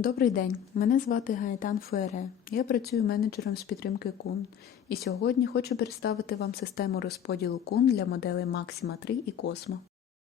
Добрий день, мене звати Гаїтан Фуере. Я працюю менеджером з підтримки Кун. І сьогодні хочу представити вам систему розподілу Кун для моделей Maxima 3 і Cosmo.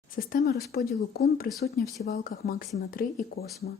Система розподілу Кун присутня в сівалках Maxima 3 і Cosmo.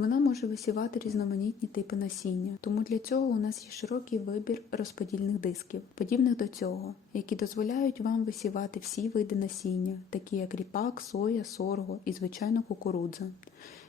Вона може висівати різноманітні типи насіння, тому для цього у нас є широкий вибір розподільних дисків, подібних до цього, які дозволяють вам висівати всі види насіння, такі як ріпак, соя, сорго і, звичайно, кукурудза.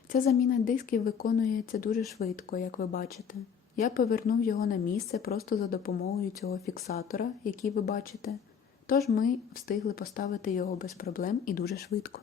Ця заміна дисків виконується дуже швидко, як ви бачите. Я повернув його на місце просто за допомогою цього фіксатора, який ви бачите. Тож ми встигли поставити його без проблем і дуже швидко.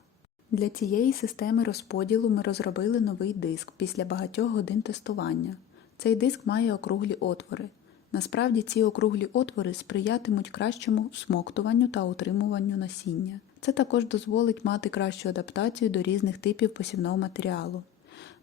Для цієї системи розподілу ми розробили новий диск після багатьох годин тестування. Цей диск має округлі отвори. Насправді ці округлі отвори сприятимуть кращому всмоктуванню та утримуванню насіння. Це також дозволить мати кращу адаптацію до різних типів посівного матеріалу.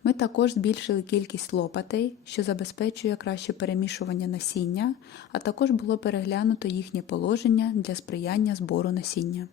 Ми також збільшили кількість лопатей, що забезпечує краще перемішування насіння, а також було переглянуто їхнє положення для сприяння збору насіння.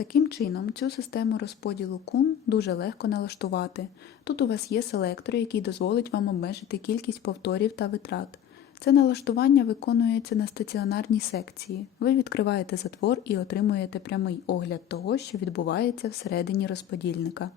Таким чином, цю систему розподілу кун дуже легко налаштувати. Тут у вас є селектор, який дозволить вам обмежити кількість повторів та витрат. Це налаштування виконується на стаціонарній секції. Ви відкриваєте затвор і отримуєте прямий огляд того, що відбувається всередині розподільника.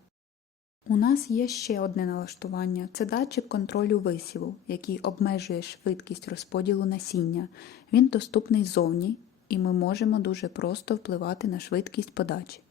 У нас є ще одне налаштування це датчик контролю висіву, який обмежує швидкість розподілу насіння. Він доступний ззовні, і ми можемо дуже просто впливати на швидкість подачі.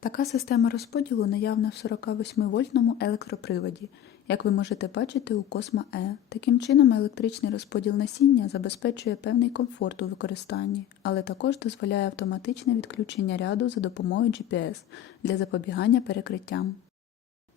Така система розподілу наявна в 48-вольтному електроприводі, як ви можете бачити у Cosmo E. Таким чином, електричний розподіл насіння забезпечує певний комфорт у використанні, але також дозволяє автоматичне відключення ряду за допомогою GPS для запобігання перекриттям.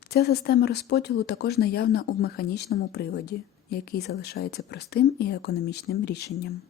Ця система розподілу також наявна у механічному приводі, який залишається простим і економічним рішенням.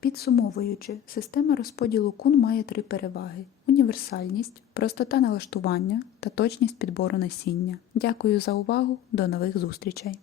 Підсумовуючи, система розподілу кун має три переваги: універсальність, простота налаштування та точність підбору насіння. Дякую за увагу, до нових зустрічей!